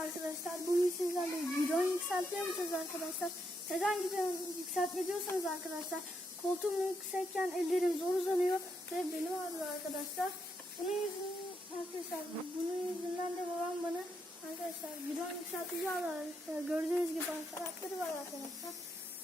arkadaşlar. Bugün sizlerle bidon yükseltme yapacağız arkadaşlar. Neden bidon yükseltme diyorsanız arkadaşlar. Koltuğum yüksekken ellerim zor uzanıyor ve benim ağrıyor arkadaşlar. Bunun yüzünden arkadaşlar bunun yüzünden de babam bana arkadaşlar bidon yükseltici aldı. arkadaşlar. Gördüğünüz gibi aparatları var arkadaşlar.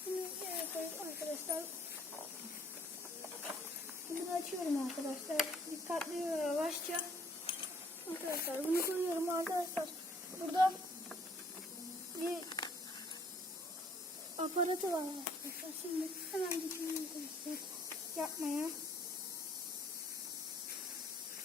Bunu yere koyup arkadaşlar bunu açıyorum arkadaşlar. Dikkatli yavaşça Arkadaşlar bunu koyuyorum arkadaşlar. Burada bir aparatı var arkadaşlar. Şimdi hemen arkadaşlar yapmaya.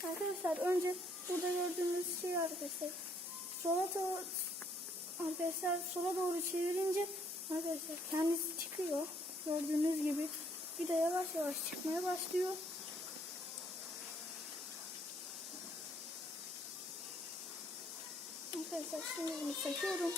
Arkadaşlar önce burada gördüğünüz şey arkadaşlar. Sola doğru arkadaşlar sola doğru çevirince arkadaşlar kendisi çıkıyor. Gördüğünüz gibi bir de yavaş yavaş çıkmaya başlıyor. Arkadaşlar şimdi bunu.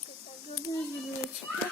Arkadaşlar gördüğünüz gibi böyle çıktı.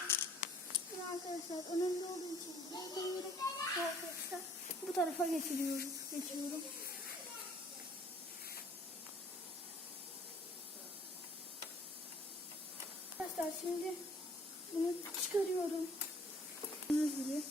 Şimdi arkadaşlar önemli olduğu için koyuyorum. Arkadaşlar bu tarafa geçiriyorum. Geçiyorum. Arkadaşlar şimdi bunu çıkarıyorum. Gördüğünüz gibi.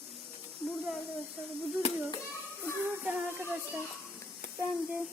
Burada arkadaşlar bu duruyor. Bu dururken arkadaşlar ben de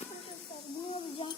arkadaşlar bunu alacağım.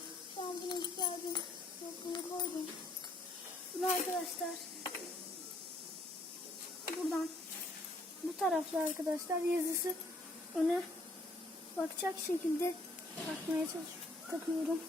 An bunu ihtiyacım yok bunu koydum. Bunu arkadaşlar buradan bu tarafta arkadaşlar yazısı öne bakacak şekilde bakmaya çalışıyorum. Takıyorum.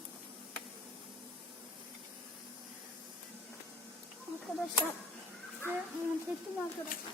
Arkadaşlar size monte arkadaşlar.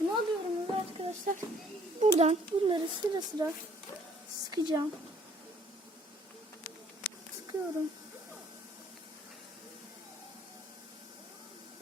Bunu alıyorum arkadaşlar. Buradan bunları sıra sıra sıkacağım. Sıkıyorum.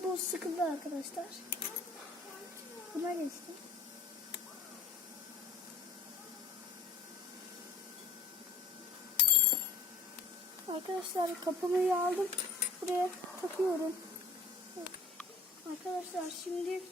Bu sıkıldı arkadaşlar. Buna geçtim. Arkadaşlar kapamayı aldım. Buraya takıyorum. Arkadaşlar şimdi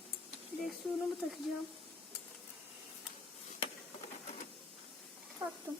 direksiyonumu takacağım. Taktım.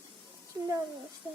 Şimdi arkadaşlar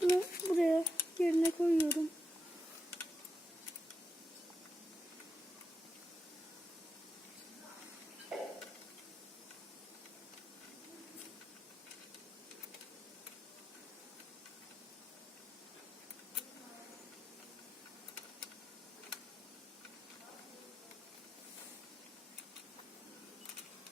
bunu buraya yerine koyuyorum.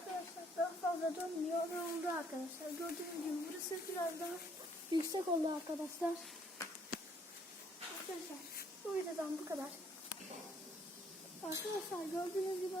Arkadaşlar daha fazla dönmüyor ve oldu arkadaşlar. Gördüğünüz gibi burası biraz daha yüksek oldu arkadaşlar. Arkadaşlar bu videodan bu kadar. Arkadaşlar gördüğünüz gibi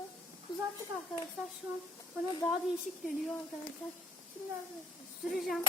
uzattık arkadaşlar. Şu an bana daha değişik geliyor arkadaşlar. Şimdi arkadaşlar süreceğim.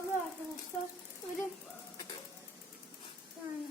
pahalı arkadaşlar. Böyle yani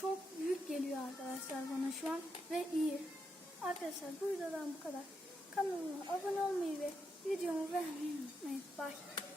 çok büyük geliyor arkadaşlar bana şu an ve iyi. Arkadaşlar bu videodan bu kadar. Kanalıma abone olmayı ve videomu beğenmeyi unutmayın. Bye.